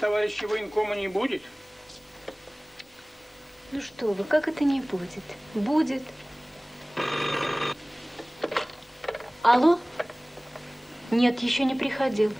товарища военкома не будет. Ну что вы, как это не будет? Будет. Алло? Нет, еще не приходил.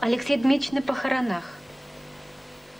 Алексей Дмитриевич на похоронах.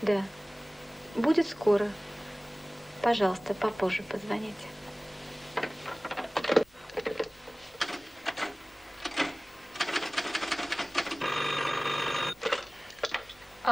Да. Будет скоро. Пожалуйста, попозже позвоните.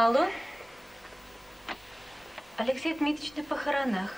Алло? Алексей Дмитриевич на похоронах.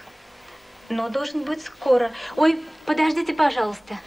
Но должен быть скоро. Ой, подождите, пожалуйста.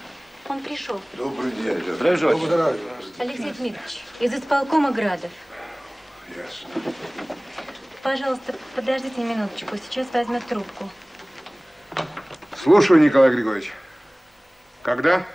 Он пришел. Добрый день. Здравствуйте. Добрый Алексей Дмитриевич, из исполкома Градов. Ясно. Пожалуйста, подождите минуточку. Сейчас возьмет трубку. Слушаю, Николай Григорьевич. Когда?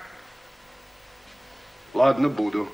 Ладно, буду.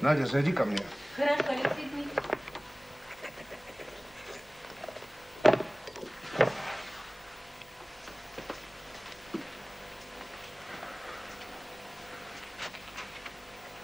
Надя, зайди ко мне. Хорошо, Алексей Дмитриевич.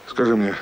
Скажи мне,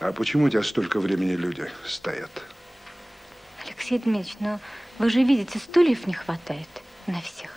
а почему у тебя столько времени люди стоят? Алексей Дмитриевич, ну вы же видите, стульев не хватает на всех.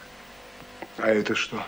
А это что?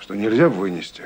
Что нельзя вынести?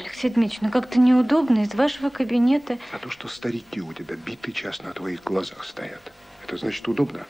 Алексей Дмитриевич, ну как-то неудобно из вашего кабинета. А то, что старики у тебя битый час на твоих глазах стоят, это значит удобно?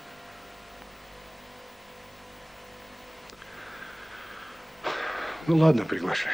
Ну ладно, приглашай.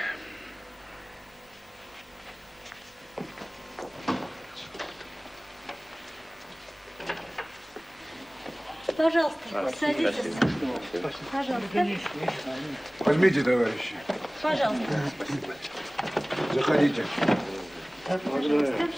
Пожалуйста, садитесь. Пожалуйста. Возьмите, товарищи. Пожалуйста. Заходите. Пожалуйста.